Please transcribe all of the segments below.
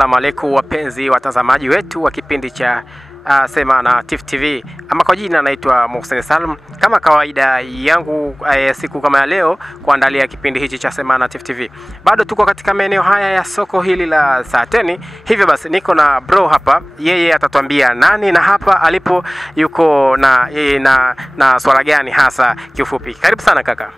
Asalamu alaikum wapenzi watazamaji wetu wa kipindi cha uh, Sema na Tifu TV. Ama kwa jina naitwa Mohsen Salum. Kama kawaida yangu uh, siku kama ya leo kuandalia kipindi hichi cha Sema na Tifu TV. Bado tuko katika maeneo haya ya soko hili la Saateni. Hivyo basi niko na bro hapa, yeye atatuambia nani na hapa alipo yuko na yeye na, na swala gani hasa kiufupi. Karibu sana kaka.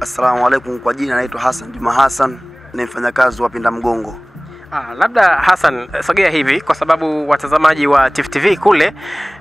Assalamu alaikum, kwa jina naitwa Hassan Juma Hassan, ni mfanyakazi wa Pinda Mgongo. Ah, labda Hassan, sogea hivi kwa sababu watazamaji wa Tifu TV kule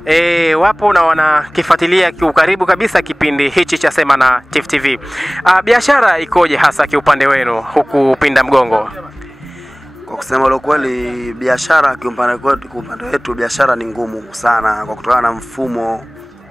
e, wapo na wanakifuatilia kiukaribu kabisa kipindi hichi cha Sema na Tifu TV. Ah, biashara ikoje hasa kiupande wenu huku Pinda Mgongo? Kwa kusema lo kweli, biashara kiupande wetu biashara ni ngumu sana kwa kutokana na mfumo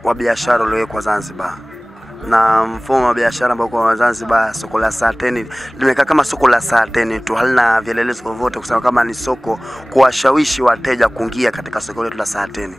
wa biashara uliowekwa Zanzibar na mfumo wa biashara ambao kwa Zanzibar, soko la saa 10 limekaa kama soko la saa 10 tu, halina vielelezo vyovyote kusema kama ni soko kuwashawishi wateja kuingia katika soko letu la saa 10.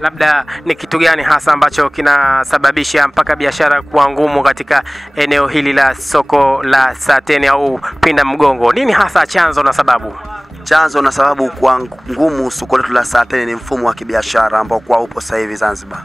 Labda ni kitu gani hasa ambacho kinasababisha mpaka biashara kuwa ngumu katika eneo hili la soko la Sateni au Pinda Mgongo? Nini hasa chanzo na sababu? Chanzo na sababu kwa ngumu soko letu la Sateni ni mfumo wa kibiashara ambao kwa upo sasa hivi Zanzibar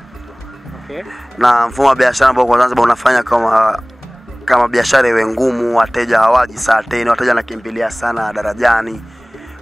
Na mfumo wa biashara ambao kwa Zanzibar unafanya kama kama biashara iwe ngumu, wateja hawaji saa tena, wateja wanakimbilia sana darajani,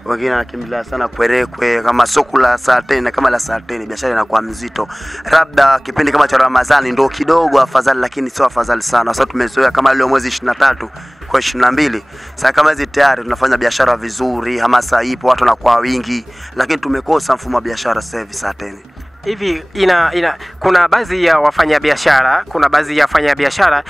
wengine wanakimbilia sana Kwerekwe. Kama soko la saa tena kama la saa tena, biashara inakuwa mzito. Labda kipindi kama cha Ramadhani ndo kidogo afadhali, lakini sio afadhali sana. Sasa tumezoea kama leo mwezi 23 kwa 22. Sasa kama hizi tayari tunafanya biashara vizuri, hamasa ipo, watu wanakuwa wingi, lakini tumekosa mfumo wa biashara sasa hivi Saateni. Hivi ina, ina kuna baadhi ya wafanyabiashara, kuna baadhi ya wafanyabiashara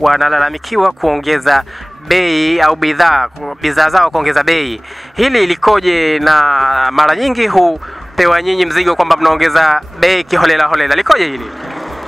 wanalalamikiwa kuongeza bei au bidhaa bidhaa zao kuongeza bei. Hili likoje? Na mara nyingi hupewa nyinyi mzigo kwamba mnaongeza bei kiholela holela, likoje hili?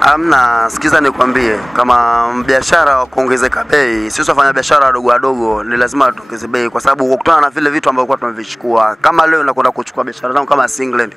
Amna, sikiza nikwambie, kama biashara wa kuongezeka bei, sisi wafanya biashara wadogo wadogo ni lazima tuongeze bei, kwa sababu kukutana na vile vitu ambavyo tumevichukua. Kama leo nakwenda kuchukua biashara zangu kama singlet,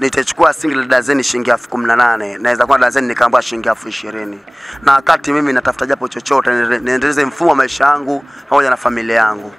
nitachukua singlet dazeni shilingi elfu kumi na nane naweza kuwa dazeni nikaambia shilingi elfu ishirini na wakati mimi natafuta japo chochote niendeleze mfumo wa maisha yangu pamoja na familia yangu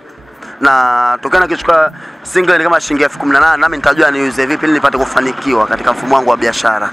na tukiwa kichukua singlet kama shilingi elfu kumi na nane nami nitajua niuze vipi ili nipate kufanikiwa katika mfumo wangu wa biashara.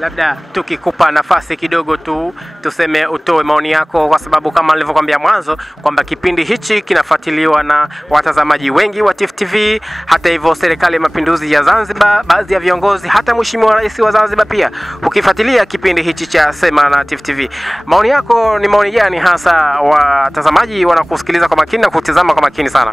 Labda tukikupa nafasi kidogo tu tuseme utoe maoni yako, kwa sababu kama nilivyokuambia mwanzo kwamba kipindi hichi kinafuatiliwa na watazamaji wengi wa Tifu TV. Hata hivyo, serikali ya mapinduzi ya Zanzibar, baadhi ya viongozi, hata mheshimiwa rais wa Zanzibar pia ukifuatilia kipindi hichi cha Sema na Tifu TV. Maoni yako ni maoni gani hasa? Watazamaji wanakusikiliza kwa makini na kutizama kwa makini sana.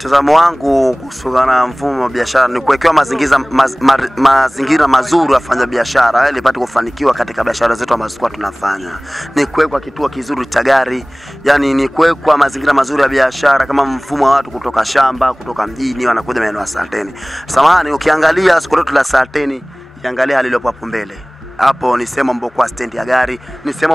Mtazamo wangu kuhusu na mfumo wa biashara ni kuwekewa mazingira, maz, ma, mazingira mazuri wafanya biashara ili ipate kufanikiwa katika biashara zetu ambazo tulikuwa tunafanya. Ni kuwekwa kituo kizuri cha gari, yani ni kuwekwa mazingira mazuri ya biashara, kama mfumo wa watu kutoka shamba, kutoka mjini wanakuja maeneo ya Saateni. Samahani, ukiangalia soko letu la Saateni, iangalia hali iliyopo hapo mbele hapo ni sehemu ambapo kwa stendi ya gari, ni sehemu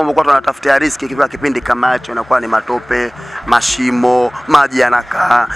ambapo tunatafutia riski. Ikifika kipindi kama hicho, inakuwa ni matope, mashimo, maji yanakaa.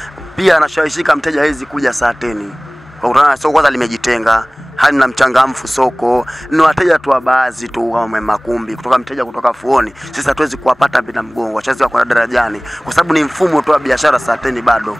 Pia anashawishika mteja hawezi kuja Saateni kwa kutana na soko kwanza limejitenga hali na mchangamfu soko. Ni wateja tu wa baadhi tu kama makumbi kutoka mteja kutoka fuoni, sisi hatuwezi kuwapata bila mgongo, wachazi wako darajani, kwa sababu ni mfumo tu wa biashara Saateni bado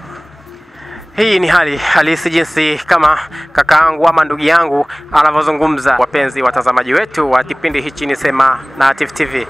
Hii ni hali halisi jinsi kama kakaangu ama ndugu yangu anavyozungumza. Wapenzi watazamaji wetu wa kipindi hichi ni Sema na Tifu TV,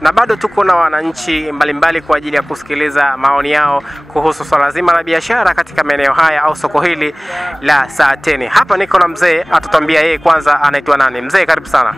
na bado tuko na wananchi mbalimbali kwa ajili ya kusikiliza maoni yao kuhusu swala zima la biashara katika maeneo haya au soko hili la Saateni. Hapa niko na mzee, atatuambia yeye kwanza anaitwa nani. Mzee, karibu sana.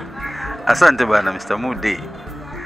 Asante bwana Mr. Mudi.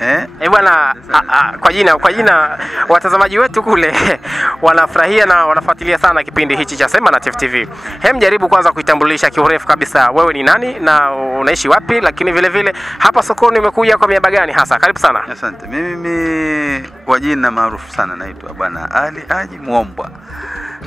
Eh? Eh bwana, a- a- kwa jina kwa jina watazamaji wetu kule wanafurahia na wanafuatilia sana kipindi hichi cha Sema na Tifu TV. Hem, jaribu kwanza kuitambulisha kiurefu kabisa, wewe ni nani na unaishi wapi, lakini vile vile hapa sokoni umekuja kwa miaba gani hasa? Karibu sana. Asante. Mimi kwa jina maarufu sana naitwa bwana Ali Haji Mwombwa.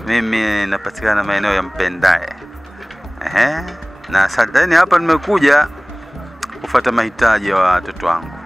Mimi napatikana maeneo ya Mpendae. Ehe. Na asanteni hapa nimekuja kufuata mahitaji ya watoto wangu.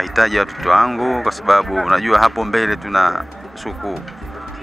Ya watoto wangu kwa sababu unajua hapo mbele tuna suku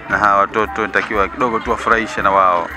na hawa watoto nitakiwa kidogo tuwafurahishe na wao.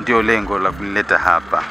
Ndio lengo la kunileta hapa.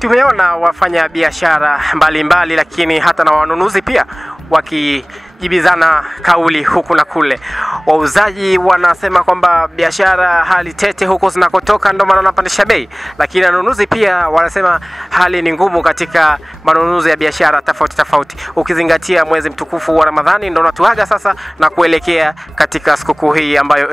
Tumeona wafanya biashara mbalimbali, lakini hata na wanunuzi pia wakijibizana kauli huku na kule. Wauzaji wanasema kwamba biashara hali tete huko zinakotoka, ndio maana wanapandisha bei, lakini wanunuzi pia wanasema hali ni ngumu katika manunuzi ya biashara tofauti tofauti, ukizingatia mwezi mtukufu wa Ramadhani ndio unatuaga sasa na kuelekea katika sikukuu hii ambayo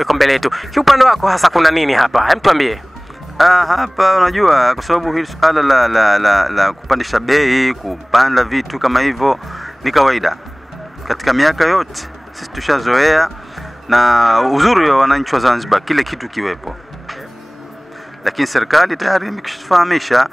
iko mbele yetu. Kiupande wako hasa kuna nini hapa? Hem, tuambie. Ah, hapa unajua kwa sababu hili suala la, la, la, la kupandisha bei, kupanda vitu kama hivyo ni kawaida. Katika miaka yote, sisi tushazoea, na uzuri wa wananchi wa Zanzibar kile kitu kiwepo, lakini serikali tayari imekishafahamisha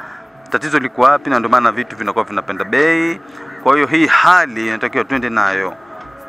tatizo liko wapi, na ndio maana vitu vinakuwa vinapenda bei. Kwa hiyo hii hali inatakiwa twende nayo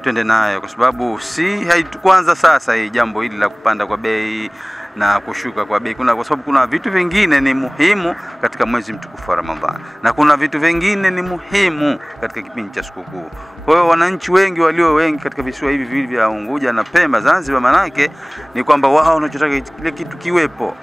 twende nayo kwa sababu si haitu, kwanza sasa hii jambo hili la kupanda kwa bei na kushuka kwa bei kuna, kwa sababu kuna vitu vingine ni muhimu katika mwezi mtukufu wa Ramadhani na kuna vitu vingine ni muhimu katika kipindi cha sikukuu. Kwa hiyo wananchi wengi walio wengi katika visiwa hivi viwili vya Unguja na Pemba, Zanzibar, manake ni kwamba wao wanachotaka kile kitu kiwepo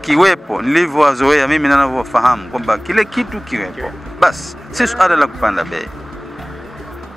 kiwepo nilivyowazoea mimi na ninavyofahamu kwamba kile kitu kiwepo, basi si suala la kupanda bei.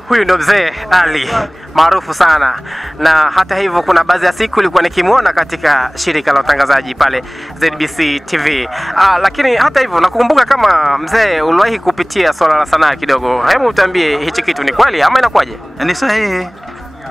Huyu ndo mzee Ali maarufu sana, na hata hivyo kuna baadhi ya siku ilikuwa nikimwona katika shirika la utangazaji pale ZBC TV. Ah, lakini hata hivyo nakukumbuka kama mzee uliwahi kupitia swala la sanaa kidogo. Hebu utambie hichi kitu ni kweli ama inakuwaje? Ni sahihi,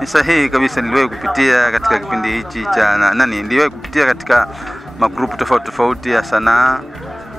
ni sahihi kabisa. Niliwahi kupitia katika kipindi hichi cha na, nani, niliwahi kupitia katika magrupu tofauti tofauti ya sanaa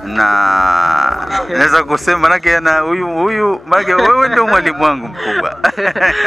na naweza kusema manake na huyu huyu manake wewe ndio mwalimu wangu mkubwa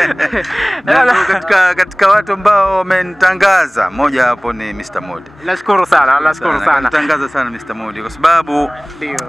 na katika, katika watu ambao wamenitangaza, moja hapo ni Mr. Modi. Nashukuru sana, nashukuru sana. Nitangaza sana Mr. Modi kwa sababu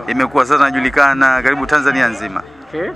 imekuwa sasa najulikana karibu Tanzania nzima Okay.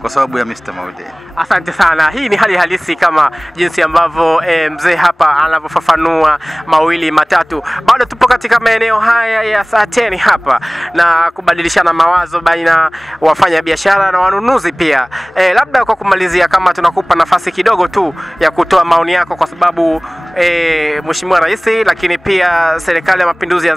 Kwa sababu ya Mr. Maude. Asante sana. Hii ni hali halisi kama jinsi ambavyo e, mzee hapa anavyofafanua mawili matatu. Bado tupo katika maeneo haya ya Sateni hapa na kubadilishana mawazo baina wafanya biashara na wanunuzi pia. E, labda kwa kumalizia, kama tunakupa nafasi kidogo tu ya kutoa maoni yako, kwa sababu e, Mheshimiwa Rais, lakini pia serikali ya mapinduzi ya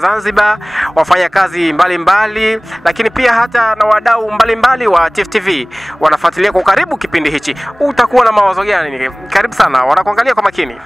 Zanzibar, wafanya kazi mbalimbali, lakini pia hata na wadau mbalimbali wa TTV TV wanafuatilia kwa karibu kipindi hichi. Utakuwa na mawazo gani? Karibu sana, wanakuangalia kwa makini.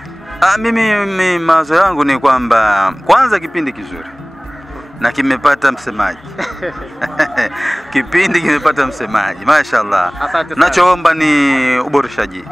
A, mimi, mimi mawazo yangu ni kwamba kwanza kipindi kizuri na kimepata msemaji kipindi kimepata msemaji, mashallah. Nachoomba ni uboreshaji,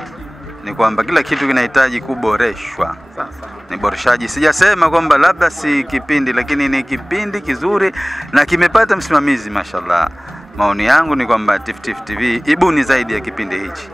ni kwamba kila kitu kinahitaji kuboreshwa, Sasa ni boreshaji. Sijasema kwamba labda si kipindi, lakini ni kipindi kizuri na kimepata msimamizi, mashallah. Maoni yangu ni kwamba TIFF TV ibuni zaidi ya kipindi hichi.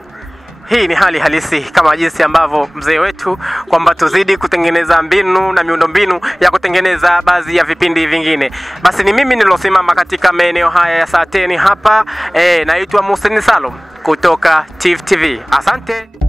Hii ni hali halisi kama jinsi ambavyo mzee wetu kwamba tuzidi kutengeneza mbinu na miundombinu ya kutengeneza baadhi ya vipindi vingine. Basi ni mimi nilosimama katika maeneo haya ya Sateni hapa. E, naitwa Muhsin Salum kutoka TIFF TV. Asante.